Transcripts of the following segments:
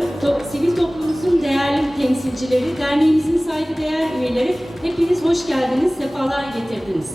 ediyorum. Top, sivil toplumumuzun değerli temsilcileri, derneğimizin saygıdeğer üyeleri, hepiniz hoş geldiniz, sefalar getirdiniz.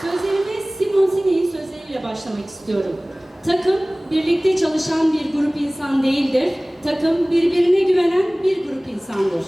Sözlerime Simon Sinek'in sözleriyle başlamak istiyorum. Takım, birlikte çalışan bir grup insan değildir. Takım, birbirine güvenen bir grup insandır.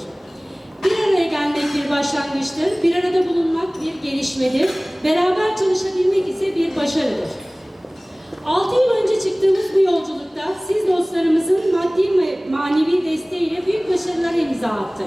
Bir araya gelmek bir başlangıçtır, bir arada bulunmak bir gelişmedir, beraber çalışabilmek ise bir başarıdır. 6 yıl önce çıktığımız bu yolculukta siz dostlarımızın maddi ve manevi desteğiyle büyük başarılara imza attık.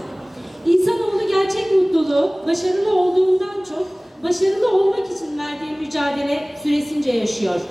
İnsanoğlu gerçek mutluluğu başarılı olduğundan çok başarılı olmak için verdiği mücadele süresince yaşıyor.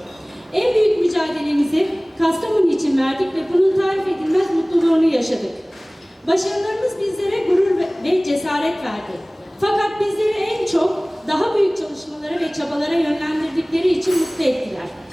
En büyük mücadelemizi Kastamonu için verdik ve bunun tarif edilmez mutluluğunu yaşadık. Başarılarımız bizlere gurur ve cesaret verdi. Fakat bizleri en çok daha büyük çalışmalara ve çabalara yönlendirdikleri için mutlu ettiler.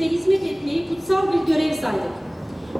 Gücümüzle hizmet etmeyi kutsal bir görev saydık.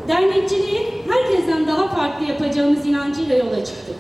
Dernekçiliği herkesten daha farklı yapacağımız inancıyla yola çıktık.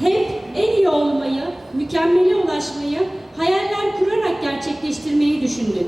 Hep en iyi olmayı, mükemmele ulaşmayı, hayaller kurarak gerçekleştirmeyi düşündük.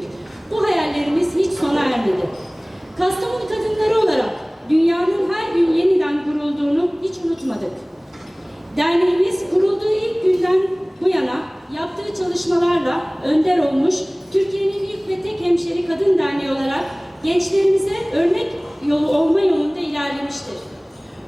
Bu hayallerimiz hiç sona ermedi. Kastamonu kadınları olarak dünyanın her gün yeniden kurulduğunu hiç unutmadık. Derneğimiz kurulduğu ilk günden bu yana yaptığı çalışmalarla önder olmuş, Türkiye'nin hemşeri kadın derneği olarak gençlerimize örnek yolu olma yolunda ilerlemiştir.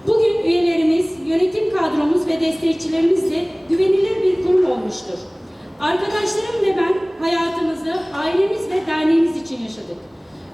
Bugün üyelerimiz, yönetim kadromuz ve destekçilerimizle güvenilir bir kurum olmuştur. Arkadaşlarım ve ben hayatımızı ailemiz ve derneğimiz için yaşadık.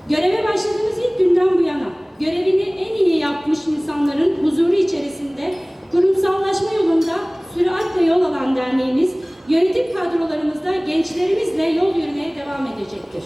Göreve başladığımız ilk günden bu yana görevini en iyi yapmış insanların huzuru içerisinde kurumsallaşma yolunda süratle yol alan derneğimiz yönetim kadrolarımızda gençlerimizle yol yürümeye devam edecektir.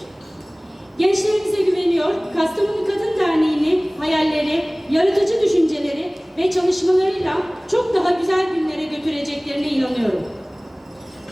Kastamonu Kadın Derneği'ni hayalleri, yaratıcı düşünceleri ve çalışmalarıyla çok daha güzel günlere götüreceklerine inanıyorum.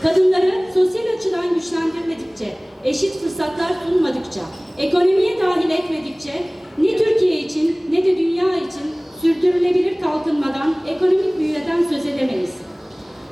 Kadınları sosyal açıdan güçlendirmedikçe, eşit fırsatlar sunmadıkça, ekonomiye dahil etmedikçe ne Türkiye için ne de dünya için sürdürülebilir kalkınmadan, ekonomik büyüden söz edemeyiz.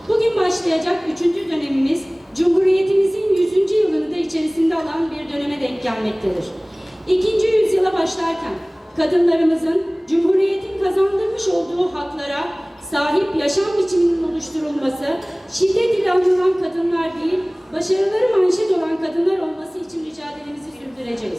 Bugün başlayacak üçüncü dönemimiz Cumhuriyetimizin 100. yılını da içerisinde alan bir döneme denk gelmektedir. Başlarken kadınlarımızın Cumhuriyetin kazandırmış olduğu haklara sahip yaşam biçiminin oluşturulması, şiddet ile kadınlar değil, başarıları manşet olan kadınlar olması için mücadelemizi sürdüreceğiz.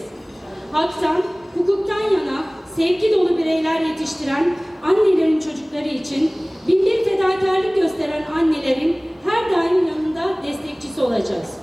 Haktan, hukuktan yana sevgi dolu bireyler yetiştiren annelerin çocukları için binbir fedakarlık gösteren annelerin her daim yanında destekçisi olacağız.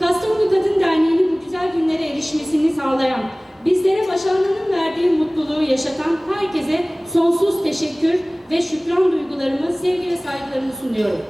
Kastamonu Kadın Derneği'nin bu güzel günlere erişmesini sağlayan, bizlere başarının verdiği mutluluğu yaşatan herkese sonsuz teşekkür ve şükran duygularımı, sevgi ve saygılarımı sunuyorum.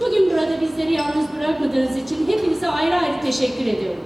Bugün burada bizleri yalnız bırakmadığınız için hepinize ayrı ayrı teşekkür ediyorum.